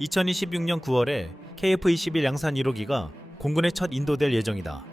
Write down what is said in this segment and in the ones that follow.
2026년 9월에 KF-21 양산 1호기가 공군에 첫 인도될 예정이다.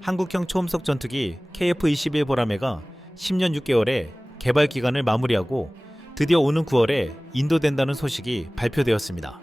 한국형 초음속 전투기 KF-21 보라매가 10년 6개월의 개발 기간을 마무리하고 드디어 오는 9월에 인도된다는 소식이 발표되었습니다.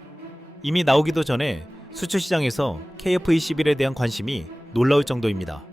이미 나오기도 전에 수출 시장에서 KF-21에 대한 관심이 놀라울 정도입니다.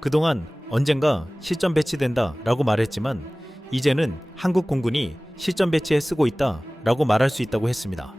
그동안 언젠가 실전 배치된다 라고 말했지만 이제는 한국 공군이 실전 배치에 쓰고 있다 라고 말할 수 있다고 했습니다.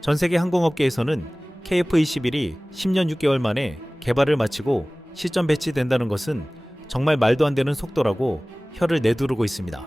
전 세계 항공업계에서는 KF-21이 10년 6개월 만에 개발을 마치고 실전 배치된다는 것은 정말 말도 안 되는 속도라고 혀를 내두르고 있습니다.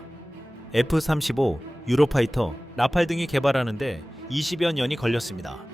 F-35, 유로파이터, 라팔 등이 개발하는데 20여 년이 걸렸습니다.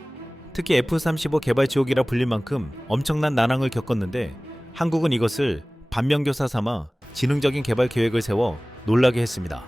특히 F-35 개발 지옥이라 불릴 만큼 엄청난 난항을 겪었는데 한국은 이것을 반면교사 삼아 지능적인 개발 계획을 세워 놀라게 했습니다.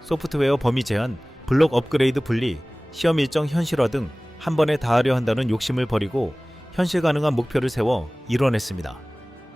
소프트웨어 범위 제한, 블록 업그레이드 분리, 시험 일정 현실화 등 한 번에 다 하려 한다는 욕심을 버리고 현실 가능한 목표를 세워 이뤄냈습니다.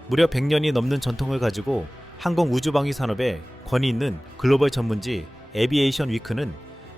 무려 100년이 넘는 전통을 가지고 항공 우주방위 산업에 권위 있는 글로벌 전문지 에비에이션 위크는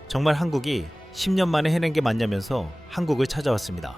정말 한국이 10년 만에 해낸 게 맞냐면서 한국을 찾아왔습니다.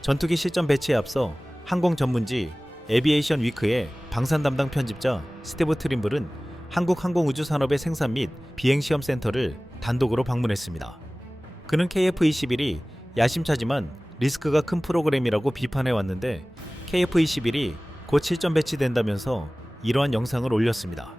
전투기 실전 배치에 앞서 항공 전문지 에비에이션 위크의 방산 담당 편집자 스티브 트림블은 한국 항공우주 산업의 생산 및 비행 시험 센터를 단독으로 방문했습니다. 그는 KF-21이 야심차지만 리스크가 큰 프로그램이라고 비판해 왔는데 KF-21이 곧 실전 배치된다면서 이러한 영상을 올렸습니다.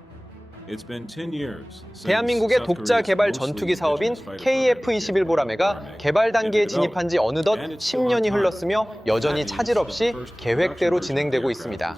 대한민국의 독자 개발 전투기 사업인 KF-21 보라매가 개발 단계에 진입한 지 어느덧 10년이 흘렀으며 여전히 차질 없이 계획대로 진행되고 있습니다.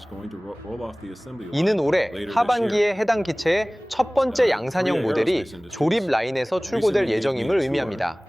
이는 올해 하반기에 해당 기체의 첫 번째 양산형 모델이 조립 라인에서 출고될 예정임을 의미합니다.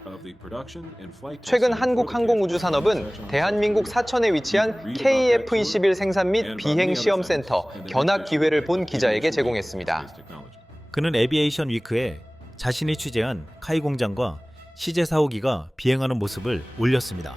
최근 한국 항공우주산업은 대한민국 사천에 위치한 KF-21 생산 및 비행 시험 센터 견학 기회를 본 기자에게 제공했습니다. 그는 에비에이션 위크에 자신이 취재한 카이 공장과 시제 4호기가 비행하는 모습을 올렸습니다.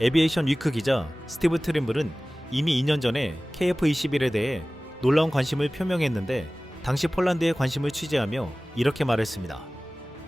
에비에이션 위크 기자 스티브 트림블은 이미 2년 전에 KF-21에 대해 놀라운 관심을 표명했는데 당시 폴란드의 관심을 취재하며 이렇게 말했습니다.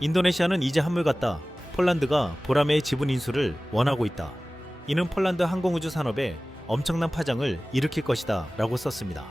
인도네시아는 이제 한물 같다. 폴란드가 보라매의 지분 인수를 원하고 있다. 이는 폴란드 항공우주 산업에 엄청난 파장을 일으킬 것이다. 라고 썼습니다.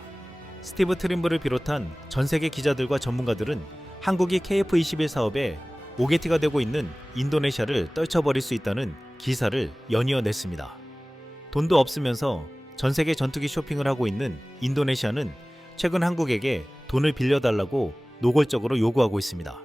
스티브 트림블을 비롯한 전 세계 기자들과 전문가들은 한국이 KF-21 사업에 오게티가 되고 있는 인도네시아를 떨쳐버릴 수 있다는 기사를 연이어 냈습니다. 돈도 없으면서 전 세계 전투기 쇼핑을 하고 있는 인도네시아는 최근 한국에게 돈을 빌려달라고 노골적으로 요구하고 있습니다.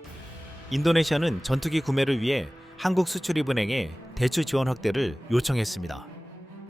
인도네시아는 전투기 구매를 위해 한국 수출입은행에 대출 지원 확대를 요청했습니다.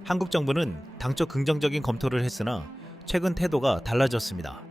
한국 정부는 당초 긍정적인 검토를 했으나 최근 태도가 달라졌습니다.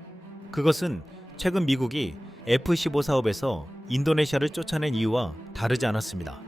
그것은 최근 미국이 F-15 사업에서 인도네시아를 쫓아낸 이유와 다르지 않았습니다.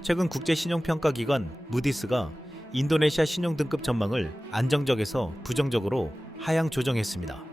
최근 국제 신용평가 기관 무디스가 인도네시아 신용 등급 전망을 안정적에서 부정적으로 하향 조정했습니다.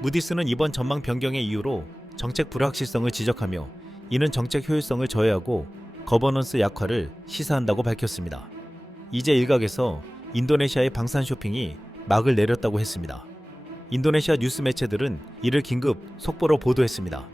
무디스는 이번 전망 변경의 이유로 정책 불확실성을 지적하며 이는 정책 효율성을 저해하고 거버넌스 약화를 시사한다고 밝혔습니다. 이제 일각에서 인도네시아의 방산 쇼핑이 막을 내렸다고 했습니다. 인도네시아 뉴스 매체들은 이를 긴급 속보로 보도했습니다.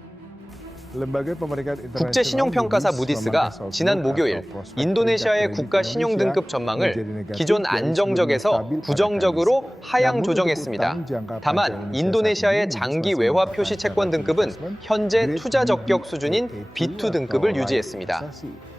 국제 신용평가사 무디스가 지난 목요일 인도네시아의 국가 신용 등급 전망을 기존 안정적에서 부정적으로 하향 조정했습니다. 다만 인도네시아의 장기 외화 표시 채권 등급은 현재 투자 적격 수준인 B2 등급을 유지했습니다.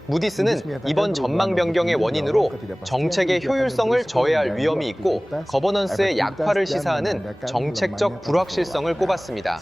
무디스는 이번 전망 변경의 원인으로 정책의 효율성을 저해할 위험이 있고 거버넌스의 약화를 시사하는 정책적 불확실성을 꼽았습니다.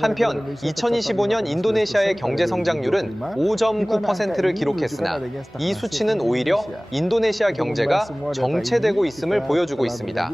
한편 2025년 인도네시아의 경제 성장률은 5.9%를 기록했으나 이 수치는 오히려 인도네시아 경제가 정체되고 있음을 보여주고 있습니다.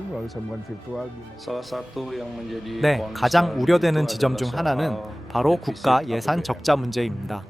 네, 가장 우려되는 지점 중 하나는 바로 국가 예산 적자 문제입니다.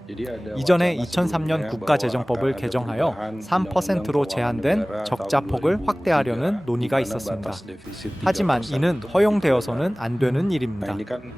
이전에 2003년 국가재정법을 개정하여 3%로 제한된 적자 폭을 확대하려는 논의가 있었습니다. 하지만 이는 허용되어서는 안 되는 일입니다.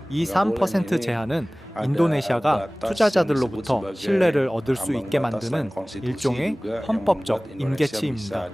이 3% 제한은 인도네시아가 투자자들로부터 신뢰를 얻을 수 있게 만드는 일종의 헌법적 임계치입니다.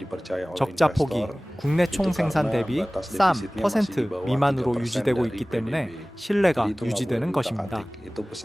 적자 폭이 국내 총 생산 대비 3% 미만으로 유지되고 있기 때문에 신뢰가 유지되는 것입니다.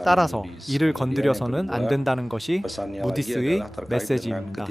따라서 이를 건드려서는 안 된다는 것이 무디스의 메시지입니다.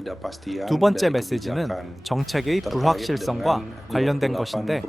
두 번째 메시지는 정책의 불확실성과 관련된 것인데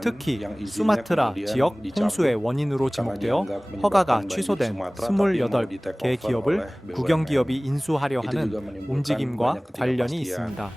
특히 수마트라 지역 홍수의 원인으로 지목되어 허가가 취 소된 28개 기업을 국영기업이 인수하려 하는 움직임과 관련이 있습니다.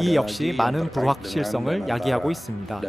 이 역시 많은 불확실성을 야기하고 있습니다.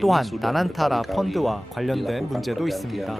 또한 나난타라 펀드와 관련된 문제도 있습니다.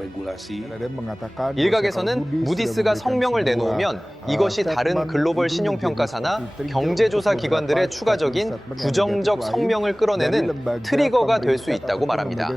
일각에서는 무디스가 성명을 내놓으면 이것이 다른 글로벌 신용평가사나 경제조사 기관들의 추가적인 부정적 성명을 끌어내는 트리거가 될 수 있다고 말합니다.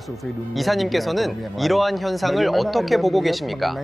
이사님께서는 이러한 현상을 어떻게 보고 계십니까?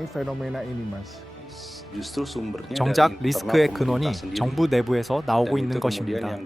정작 리스크의 근원이 정부 내부에서 나오고 있는 것입니다.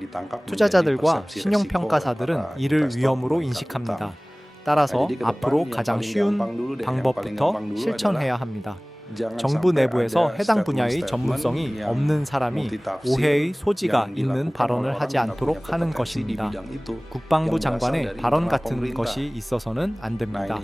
투자자들과 신용평가사들은 이를 위험으로 인식합니다. 따라서 앞으로 가장 쉬운 방법부터 실천해야 합니다. 정부 내부에서 해당 분야의 전문성이 없는 사람이 오해의 소지가 있는 발언을 하지 않도록 하는 것입니다. 국방부 장관의 발언 같은 것이 있어서는 안 됩니다.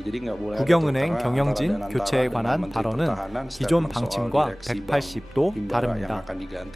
국영은행 경영진 교체에 관한 발언은 기존 방침과 180도 다릅니다.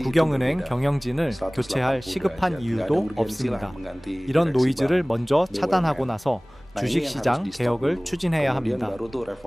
국영은행 경영진을 교체할 시급한 이유도 없습니다. 이런 노이즈를 먼저 차단하고 나서 주식시장 개혁을 추진해야 합니다.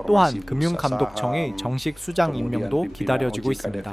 또한 금융감독청의 정식 수장 임명도 기다려지고 있습니다.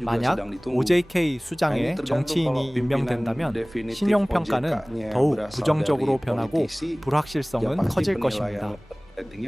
만약 OJK 수장에 정치인이 임명된다면 신용평가는 더욱 부정적으로 변하고 불확실성은 커질 것입니다.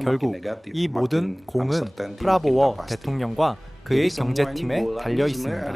결국 이 모든 공은 프라보워 대통령과 그의 경제팀에 달려 있습니다.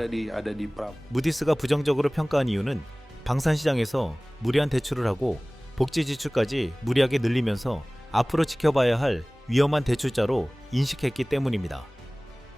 무디스가 부정적으로 평가한 이유는 방산시장에서 무리한 대출을 하고 복지 지출까지 무리하게 늘리면서 앞으로 지켜봐야 할 위험한 대출자로 인식했기 때문입니다.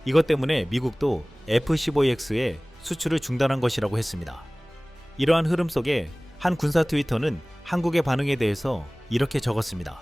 이것 때문에 미국도 F-15X의 수출을 중단한 것이라고 했습니다. 이러한 흐름 속에 한 군사 트위터는 한국의 반응에 대해서 이렇게 적었습니다.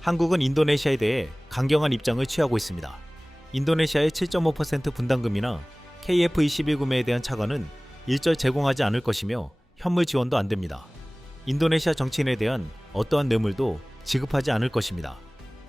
한국은 인도네시아에 대해 강경한 입장을 취하고 있습니다. 인도네시아의 7.5% 분담금이나 KF-21 구매에 대한 차관은 일절 제공하지 않을 것이며 현물 지원도 안 됩니다. 인도네시아 정치인에 대한 어떠한 뇌물도 지급하지 않을 것입니다.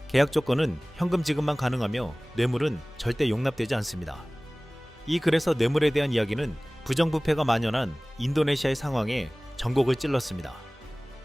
계약 조건은 현금 지급만 가능하며 뇌물은 절대 용납되지 않습니다. 이 글에서 뇌물에 대한 이야기는 부정부패가 만연한 인도네시아의 상황에 전곡을 찔렀습니다.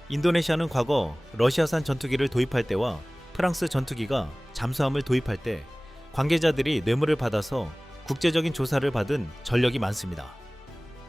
인도네시아는 과거 러시아산 전투기를 도입할 때와 프랑스 전투기가 잠수함을 도입할 때 관계자들이 뇌물을 받아서 국제적인 조사를 받은 전력이 많습니다.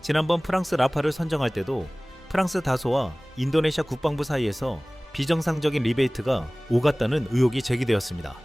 지난번 프랑스 라파를 선정할 때도 프랑스 다소와 인도네시아 국방부 사이에서 비정상적인 리베이트가 오갔다는 의혹이 제기되었습니다.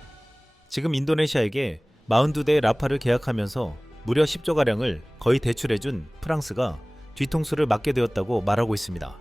지금 인도네시아에게 42대의 라파를 계약하면서 무려 10조가량을 거의 대출해준 프랑스가 뒤통수를 맞게 되었다고 말하고 있습니다.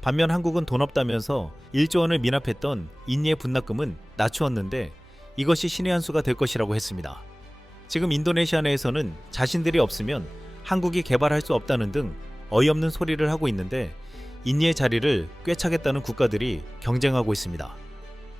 반면 한국은 돈 없다면서 1조 원을 미납했던 인니의 분납금은 낮추었는데 이것이 신의 한 수가 될 것이라고 했습니다. 지금 인도네시아 내에서는 자신들이 없으면 한국이 개발할 수 없다는 등 어이없는 소리를 하고 있는데 인니의 자리를 꿰차겠다는 국가들이 경쟁하고 있습니다.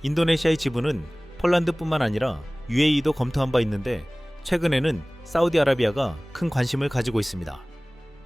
인도네시아의 지분은 폴란드뿐만 아니라 UAE도 검토한 바 있는데 최근에는 사우디아라비아가 큰 관심을 가지고 있습니다.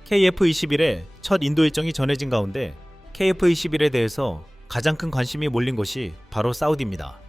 KF-21의 첫 인도 일정이 전해진 가운데 KF-21에 대해서 가장 큰 관심이 몰린 곳이 바로 사우디입니다.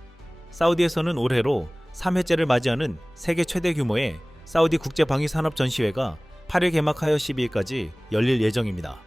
사우디에서는 올해로 3회째를 맞이하는 세계 최대 규모의 사우디 국제방위산업 전시회가 8일 개막하여 12일까지 열릴 예정입니다.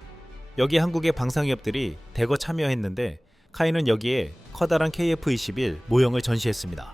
여기 한국의 방산기업들이 대거 참여했는데 카이는 여기에 커다란 KF-21 모형을 전시했습니다.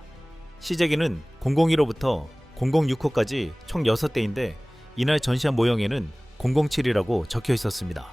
시제기는 001호부터 006호까지 총 6대인데 이날 전시한 모형에는 007이라고 적혀 있었습니다.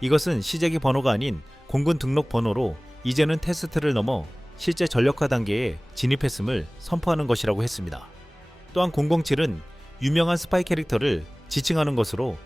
이것은 시제기 번호가 아닌 공군 등록 번호로 이제는 테스트를 넘어 실제 전력화 단계에 진입했음을 선포하는 것이라고 했습니다. 또한 007은 유명한 스파이 캐릭터를 지칭하는 것으로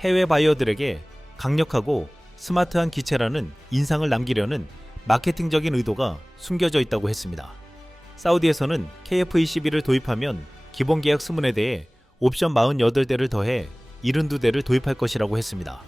해외 바이어들에게 강력하고 스마트한 기체라는 인상을 남기려는 마케팅적인 의도가 숨겨져 있다고 했습니다. 사우디에서는 KF-21을 도입하면 기본 계약 20에 대해 옵션 48대를 더해 72대를 도입할 것이라고 했습니다.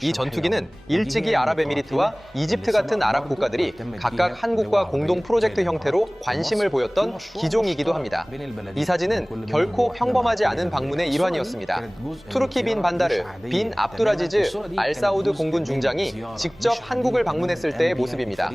이 전투기는 일찍이 아랍에미리트와 이집트 같은 아랍 국가들이 각각 한국과 공동 프로젝트 형태로 관심을 보였던 기종이기도 합니다. 이 사진은 결코 평범하지 않은 방문의 일환이었습니다. 투르키 빈 반다르, 빈 압두라지즈 알사우드 공군 중장이 직접 한국을 방문했을 때의 모습입니다.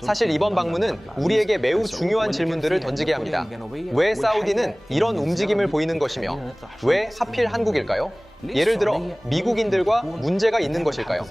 사실 이번 방문은 우리에게 매우 중요한 질문들을 던지게 합니다. 왜 사우디는 이런 움직임을 보이는 것이며 왜 하필 한국일까요? 예를 들어 미국인들과 문제가 있는 것일까요?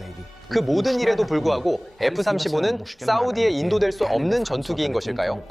그 모든 일에도 불구하고 F-35는 사우디에 인도될 수 없는 전투기인 것일까요?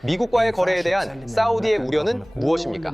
미국과의 거래에 대한 사우디의 우려는 무엇입니까?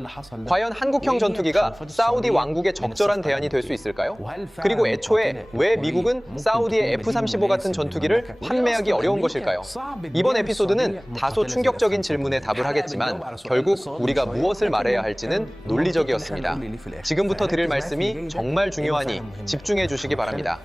과연 한국형 전투기가 사우디 왕국의 적절한 대안이 될 수 있을까요? 그리고 애초에 왜 미국은 사우디의 F-35 같은 전투기를 판매하기 어려운 것일까요? 이번 에피소드는 다소 충격적인 질문에 답을 하겠지만 결국 우리가 무엇을 말해야 할지는 논리적이었습니다. 지금부터 드릴 말씀이 정말 중요하니 집중해 주시기 바랍니다.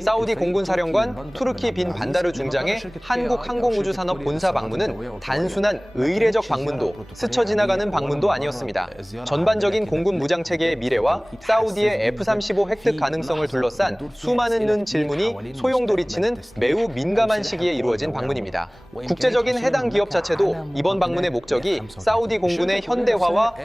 사우디 공군 사령관 투르키 빈 반다르 중장의 한국 항공우주산업 본사 방문은 단순한 의례적 방문도 스쳐 지나가는 방문도 아니었습니다. 전반적인 공군 무장 체계의 미래와 사우디의 F-35 획득 가능성을 둘러싼 수많은 질문이 소용돌이치는 매우 민감한 시기에 이루어진 방문입니다. 국제적인 해당 기업 자체도 이번 방문의 목적이 사우디 공군의 현대화와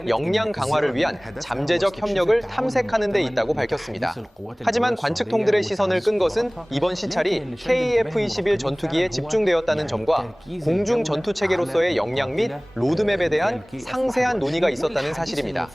역량 강화를 위한 잠재적 협력을 탐색하는 데 있다고 밝혔습니다. 하지만 관측 통들의 시선을 끈 것은 이번 시찰이 KF-21 전투기에 집중되었다는 점과 공중 전투 체계로서의 역량 및 로드맵에 대한 상세한 논의가 있었다는 사실입니다.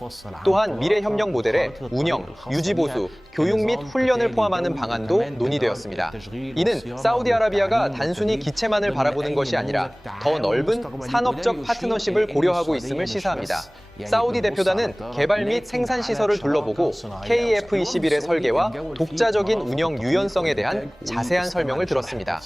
또한 미래 협력 모델의 운영, 유지 보수, 교육 및 훈련을 포함하는 방안도 논의되었습니다. 이는 사우디아라비아가 단순히 기체만을 바라보는 것이 아니라 더 넓은 산업적 파트너십을 고려하고 있음을 시사합니다. 사우디 대표단은 개발 및 생산 시설을 둘러보고 KF-21의 설계와 독자적인 운영 유연성에 대한 자세한 설명을 들었습니다.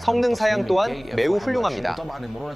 성능 사양 또한 매우 훌륭합니다.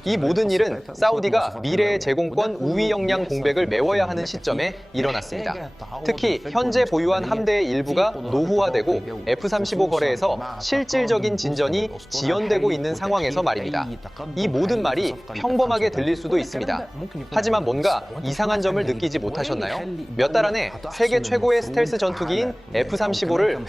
이 모든 일은 사우디가 미래의 제공권 우위 역량 공백을 메워야 하는 시점에 일어났습니다. 특히 현재 보유한 함대의 일부가 노후화되고 F-35 거래에서 실질적인 진전이 지연되고 있는 상황에서 말입니다. 이 모든 말이 평범하게 들릴 수도 있습니다. 하지만 뭔가 이 상한 점을 느끼지 못하셨나요? 몇 달 안에 세계 최고의 스텔스 전투기인 F-35를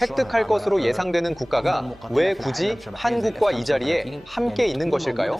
획득할 것으로 예상되는 국가가 왜 굳이 한국과 이 자리에 함께 있는 것일까요?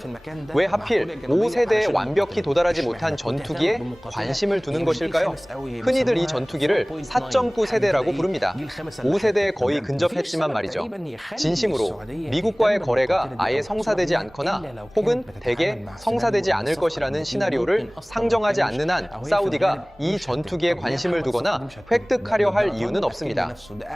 왜 하필 5세대에 완벽히 도달하지 못한 전투기에 관심을 두는 것일까요? 흔히들 이 전투기를 4.9 세대라고 부릅니다. 5세대에 거의 근접했지만 말이죠. 진심으로 미국과의 거래가 아예 성사되지 않거나 혹은 대개 성사되지 않을 것이라는 시나리오를 상정하지 않는 한 사우디가 이 전투기에 관심을 두거나 획득하려 할 이유는 없습니다.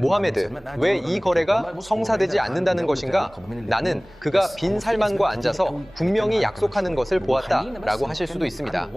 모하메드, 왜 이 거래가 성사되지 않는다는 것인가? 나는 그가 빈 살만과 앉아서 분명히 약속하는 것을 보았다 라고 하실 수도 있습니다.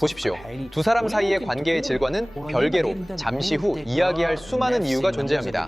보십시오. 두 사람 사이의 관계의 질과는 별개로 잠시 후 이야기할 수많은 이유가 존재합니다.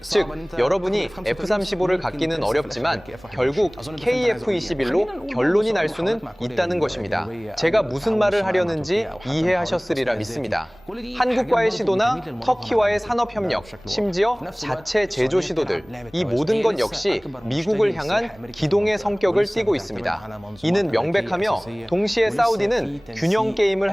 즉, 여러분이 F-35를 갖기는 어렵지만 결국 KF-21로 결론이 날 수는 있다는 것입니다. 제가 무슨 말을 하려는지 이 해하셨으리라 믿습니다. 한국과의 시도나 터키와의 산업협력, 심지어 자체 제조 시도들, 이 모든 것 역시 미국을 향한 기동의 성격을 띠고 있습니다. 이는 명백하며 동시에 사우디는 균형 게임을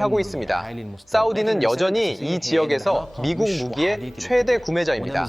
하고 있습니다. 사우디는 여전히 이 지역에서 미국 무기의 최대 구매자입니다.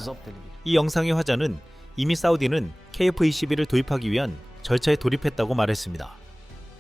이 영상의 화자는 이미 사우디는 KF-21을 도입하기 위한 절차에 돌입했다고 말했습니다.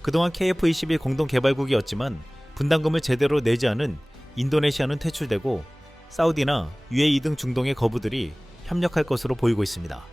그동안 KF-21 공동 개발국이었지만 분담금을 제대로 내지 않은 인도네시아는 퇴출되고 사우디나 UAE 등 중동의 거부들이 협력할 것으로 보이고 있습니다.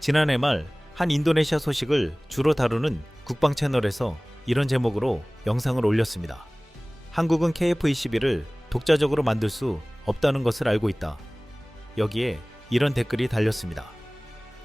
지난해 말 한 인도네시아 소식을 주로 다루는 국방 채널에서 이런 제목으로 영상을 올렸습니다. 한국은 KF-21을 독자적으로 만들 수 없다는 것을 알고 있다. 여기에 이런 댓글이 달렸습니다.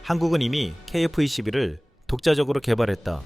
한국은 이미 KF-21을 독자적으로 개발했다.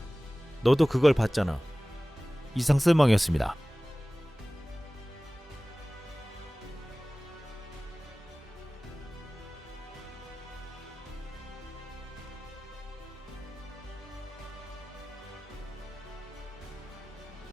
너도 그걸 봤잖아. 이상 쓸멍이었습니다.